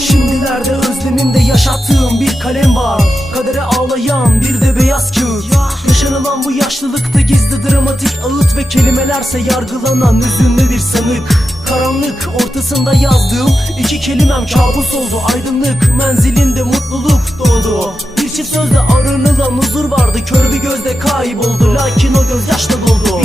Şimdilerde özlemimde yaşattığım bir kalem var. Kadere ağlayan bir de beyaz kağıt. Yaşanılan bu yaşlılıkta gizli dramatik ağıt Ve kelimelerse yargılanan üzünlü bir sanık. Karanlık ortasında yazdığım iki kelimem kabus oldu. Aydınlık menzilinde mutluluk doğdu. Bir çift sözle arınılan huzur vardı. Kör bir gözle kayboldu. Lakin o göz gözyaşla doldu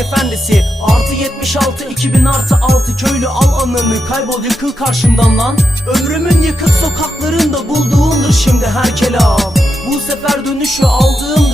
efendisi. Artı 76 2000 artı 6 köylü al ananı Kaybol yıkıl karşımdan lan. Ömrümün yıkık sokaklarında bulduğumdur şimdi her kelam. Bu sefer dönüşü Bin